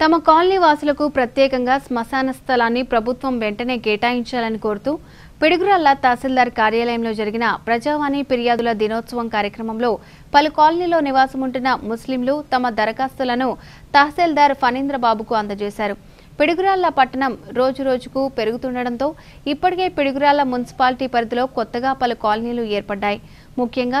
తమ కాలనీ వాసులకు ప్రత్యేకంగా శ్మశాన స్థలాన్ని ప్రభుత్వం వెంటనే కేటాయించాలని కోరుతూ పిడుగురాళ్ళ తహసీల్దార్ కార్యాలయంలో జరిగిన ప్రజావాణి ఫిర్యాదుల దినోత్సవం కార్యక్రమంలో పలు కాలనీలో నివాసముంటున్న ముస్లింలు తమ దరఖాస్తులను తహసీల్దార్ ఫణీంద్రబాబుకు అందజేశారు. పిడుగురాళ్ళ పట్టణం రోజురోజుకు పెరుగుతుండటంతో ఇప్పటికే పిడుగురాళ్ళ మున్సిపాలిటీ పరిధిలో కొత్తగా పలు కాలనీలు ఏర్పడ్డాయి. ముఖ్యంగా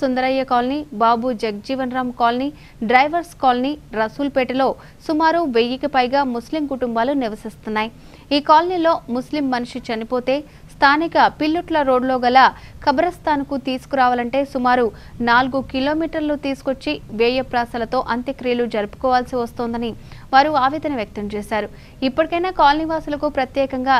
Sundarayya colony Babu Jagjivan Ram colony drivers colony రసూల్పేటలో సుమారు వెయ్యికి పైగా ముస్లిం కుటుంబాలు నివసిస్తున్నాయి. ఈ కాలనీలో ముస్లిం మనిషి చనిపోతే స్థానిక పిల్లుట్ల రోడ్లో గల కబ్రస్థాన్కు తీసుకురావాలంటే సుమారు నాలుగు కిలోమీటర్లు తీసుకొచ్చి వ్యయప్రాసలతో అంత్యక్రియలు జరుపుకోవాల్సి వస్తోందని వారు ఆవేదన వ్యక్తం చేశారు. ఇప్పటికైనా కాలనీవాసులకు ప్రత్యేకంగా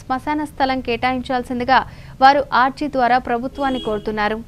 శ్మశాన స్థలం కేటాయించాల్సిందిగా వారు ఆర్జీ ద్వారా ప్రభుత్వాన్ని కోరుతున్నారు.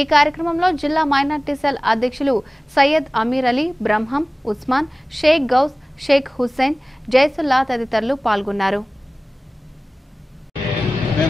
ఈ కార్యక్రమంలో జిల్లా మైనార్టీ సెల్ అధ్యక్షులు సయ్యద్ అమీర్ అలీ బ్రహ్మం ఉస్మాన్ షేక్ గౌస్ షేక్ హుస్సేన్ జైసుల్లా తదితరులు పాల్గొన్నారు.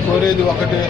కోరేది ఒకటే.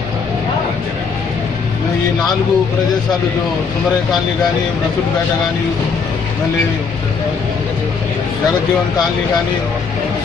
ఈ నాలుగు ప్రదేశాలు సుందరయ్య కాలనీ కానీ రసూల్పేట కానీ మళ్ళీ జగజ్జీవన్ కాలనీ కానీ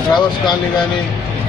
డ్రైవర్స్ కాలనీ కానీ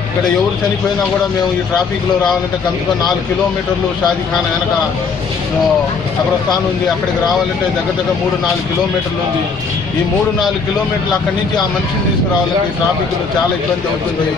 ఇక్కడ ఎవరు చనిపోయినా కూడా మేము ఈ ట్రాఫిక్లో రావాలంటే కనీసం నాలుగు కిలోమీటర్లు షాదీఖానా వెనక ఆ, కబ్రస్థాన్ ఉంది. అక్కడికి రావాలంటే దగ్గర దగ్గర మూడు నాలుగు కిలోమీటర్లు ఉంది. ఈ మూడు నాలుగు కిలోమీటర్లు అక్కడి నుంచి ఆ మనిషిని తీసుకురావాలంటే ట్రాఫిక్లో చాలా ఇబ్బంది అవుతుంది.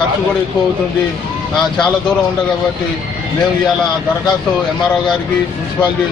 ఖర్చు కూడా ఎక్కువ అవుతుంది. చాలా దూరం ఉండదు కాబట్టి మేము ఇవాళ దరఖాస్తు ఎంఆర్ఓ గారికి మున్సిపాలిటీ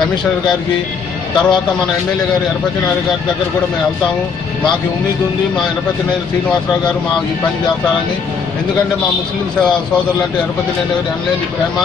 కమిషనర్ గారికి తర్వాత మన ఎమ్మెల్యే గారు ఎనపతి నాయుడు గారి దగ్గర కూడా మేము వెళ్తాము. మాకు ఉమ్మీద్ ఉంది. మా ఎనపతి నాయుడు శ్రీనివాసరావు గారు మా ఈ పని చేస్తారని. ఎందుకంటే మా ముస్లిం సోదరులు అంటే ఎనపతి నాయుడు గారు ఎనలేని ప్రేమ.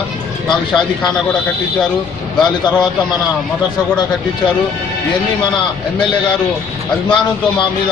మాకు షాదీఖానా కూడా కట్టించారు. దాని తర్వాత మన మదర్సా కూడా కట్టించారు. ఇవన్నీ మన ఎమ్మెల్యే గారు అభిమానంతో మా మీద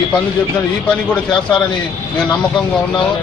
ఈ పని చెప్తున్నారు. ఈ పని కూడా చేస్తారని మేము నమ్మకంగా ఉన్నాము.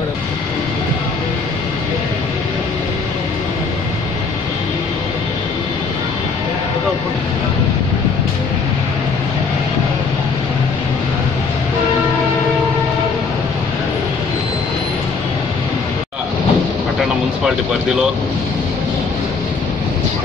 పట్టణ మున్సిపాలిటీ పరిధిలో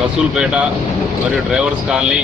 రసూల్పేట మరియు డ్రైవర్స్ కాలనీ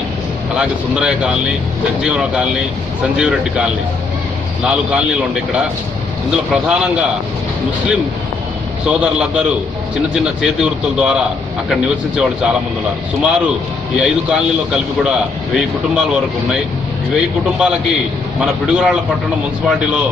అలాగే Sundarayya colony Jagjivan colony Sanjeev Reddy colony. నాలుగు కాలనీలు ఉండే ఇక్కడ. ఇందులో ప్రధానంగా ముస్లిం సోదరులందరూ చిన్న చిన్న చేతి వృత్తుల ద్వారా అక్కడ నివసించే వాళ్ళు చాలా మంది ఉన్నారు. సుమారు ఈ ఐదు కాలనీలో కలిపి కూడా వెయ్యి కుటుంబాల వరకు ఉన్నాయి. ఈ వెయ్యి కుటుంబాలకి మన పిడుగురాళ్ళ పట్టణం మున్సిపాలిటీలో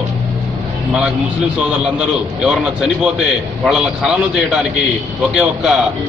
మన ముస్లిం సోదరులందరూ ఎవరన్నా చనిపోతే వాళ్ళని ఖననం చేయడానికి ఒకే ఒక్క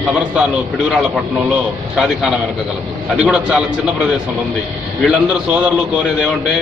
ఖబరస్థాను పిడుగురాళ్ళ పట్టణంలో షాదీఖానా వెనకగలదు అది కూడా చాలా చిన్న ప్రదేశంలో ఉంది. వీళ్ళందరూ సోదరులు కోరేది ఏమంటే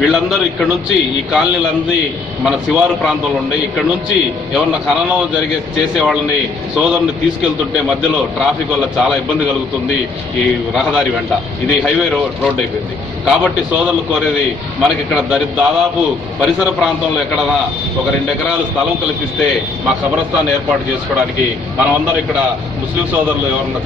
వీళ్ళందరూ ఇక్కడ నుంచి ఈ కాలనీలన్నీ మన శివారు ప్రాంతంలో ఉండే ఇక్కడ నుంచి ఎవరన్నా ఖననం జరిగే చేసే వాళ్ళని సోదరుని తీసుకెళ్తుంటే మధ్యలో ట్రాఫిక్ వల్ల చాలా ఇబ్బంది కలుగుతుంది ఈ రహదారి వెంట. ఇది హైవే రోడ్ అయిపోయింది. కాబట్టి సోదరులు కోరేది మనకి ఇక్కడ దరి దాదాపు పరిసర ప్రాంతంలో ఎక్కడన్నా ఒక రెండు ఎకరాలు స్థలం కల్పిస్తే మా ఖబరస్థాన్ ఏర్పాటు చేసుకోవడానికి మనమందరం ఇక్కడ ముస్లిం సోదరులు ఎవరన్నా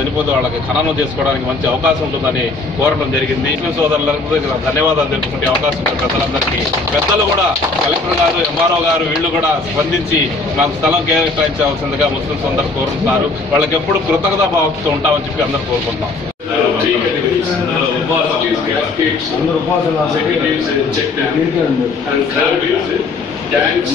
చనిపోతే వాళ్ళకి ఖననం చేసుకోవడానికి మంచి అవకాశం ఉంటుందని కోరడం జరిగింది. ముస్లిం సోదరులందరికీ ధన్యవాదాలు తెలుపుకునే అవకాశం ప్రజలందరికీ పెద్దలు కూడా కలెక్టర్ గారు ఎంఆర్ఓ గారు వీళ్ళు కూడా స్పందించి నాకు స్థలం కేటాయించవలసిందిగా ముస్లింస్ అందరూ కోరుతున్నారు. వాళ్ళకి ఎప్పుడు కృతజ్ఞత భావంతో ఉంటామని చెప్పి అందరూ కోరుకుంటున్నాం.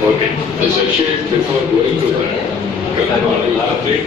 Okay, as a shape before going to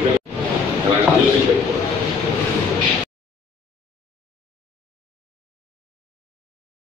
that,